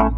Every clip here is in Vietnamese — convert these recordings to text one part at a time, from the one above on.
Thank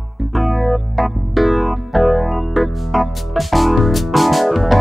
you.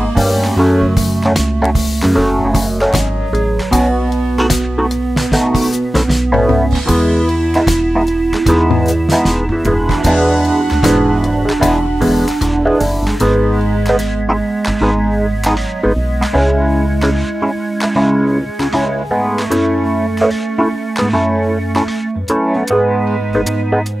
Thank